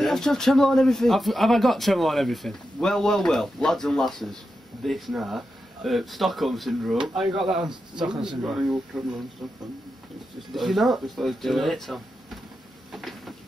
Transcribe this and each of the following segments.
should have tremolo on everything. Have, have I got tremolo on everything? Well, well, well, lads and lasses. This now. Uh, Stockholm syndrome. I ain't got that on Stockholm syndrome. Your tremolo and stuff. man. It's just Did those- you not? Just those Do two. it, Tom.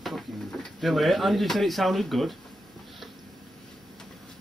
Fucking. Do it. Andy said it sounded good.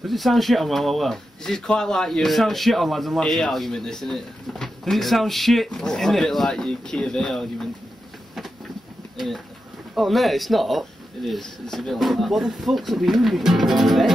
Does it sound shit on well, well, well? This is quite like your Does it sound shit on lads and A argument, this, isn't it? Does it sound shit It's a in bit like your key of A argument. Isn't it? Oh no, it's not. It is. It's a bit like that. What the fuck's up with you, you Vex?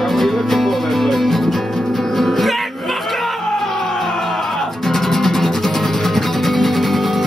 Are you looking for then, Luke?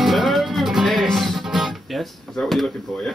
No! Yes! Yes. Is that what you're looking for, yeah?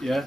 Yeah.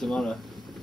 Beer o'clock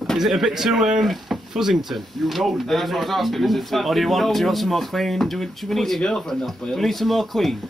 tomorrow. Is it a bit too um, Fuzzington? You know That's what I was asking, is it? Or do you want do you want some more clean? Do we, do we Put need your to, girlfriend off, do we need some more clean?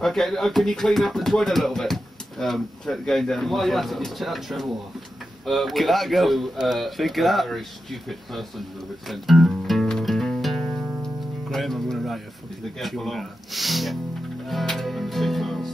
Okay, uh, can you clean up the toilet a little bit? Um, t- going down. Well, yeah, the- just take that treble off. Uh, Look at that go. To, uh, Think a of that. very stupid person who would send Graham, I'm going to write you a Is fucking the gap tune along? now.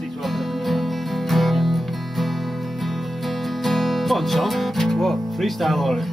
six miles. Come on, Sean. What? Freestyle on it.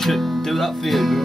Should do that for you, bro.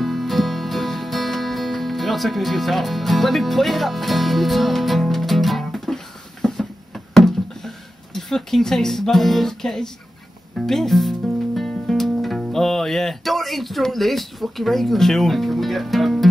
You're not taking his guitar. Let me play that fucking guitar. The fucking taste about those cats. Biff. Oh, yeah. Don't instrument this, fucking Reagan. Tune. Can we get um,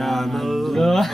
I'm alone.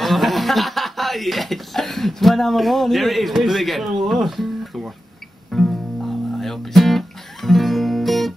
yes. It's when I'm alone. There it is, do it again. When I'm alone. Come on. Oh, I hope it's not.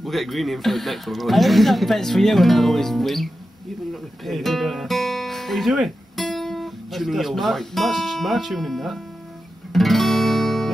We'll get Greeny in for the next one. I always have bets for you and I always win. You've not been paid. What are you doing? That's, Tuning that's my, my, my tuning that.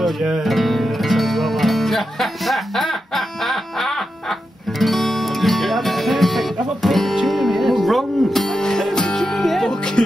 Oh yeah, yeah, that sounds well like. yeah, that's perfect. I've got perfect tuning here. Wrong. You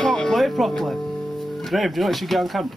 can't play properly. Graham, do you know what you should get on camera?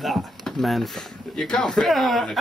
that. Man. You can't fit that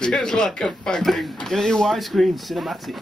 Just like a fucking. Get it in widescreen, cinematic.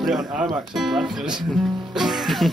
Put it on IMAX and Bradford.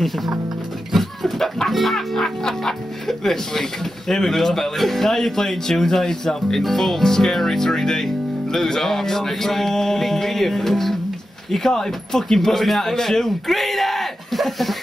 This week. Here we Luke's go. belly. Now you're playing tunes, aren't you, Sam? In full scary 3D. Lose arse Well, next week. We need Greeny for this. You can't fucking bust No, me out of funny. tune. Greeny!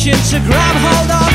motion to grab hold of.